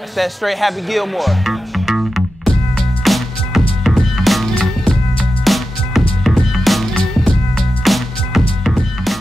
That's that straight Happy Gilmore.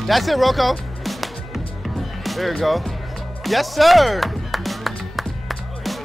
That's it, Rocco. There you go. Yes, sir.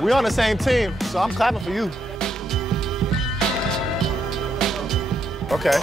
We're on the same team, so I'm clapping for you. Okay.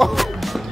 Oh,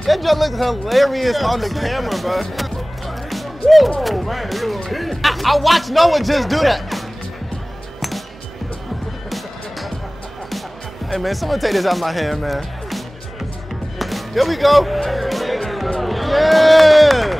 that just looks hilarious on the camera, bro. Woo! I, I watched Noah just do that. Hey man, someone take this out of my hand, man. Here we go. Yeah.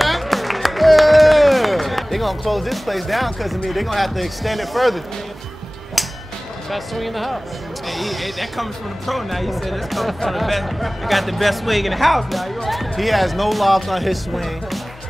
Yeah. They're gonna close this place down because of me. They're gonna have to extend it further. Best swing in the house. Hey, he- hey, that comes from the pro now. You said that's coming from the best. I got the best swing in the house now. You all right? He has no loft on his swing.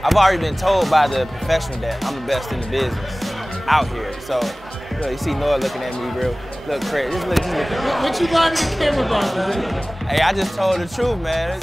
I've already been told by the professional that I'm the best in the business out here. So, look, you see Noah looking at me, bro. Look, Craig, just look, just look What you lying to the camera about, man? Hey, I just told the truth, man.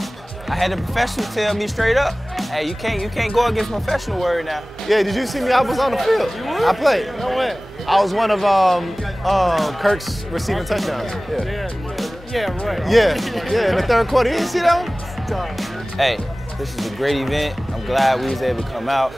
I had the professional tell me straight up. Hey, you can't, you can't go against professional word now. Yeah, did you see me? I was on the field. I played. No way. I was one of um, um, Kirk's receiving touchdowns. Yeah. Yeah, yeah, right. Yeah, yeah, in the third quarter. You didn't see that one? Hey, this is a great event. I'm glad we was able to come out.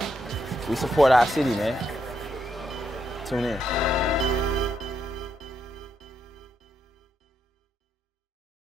We support our city, man. Tune in.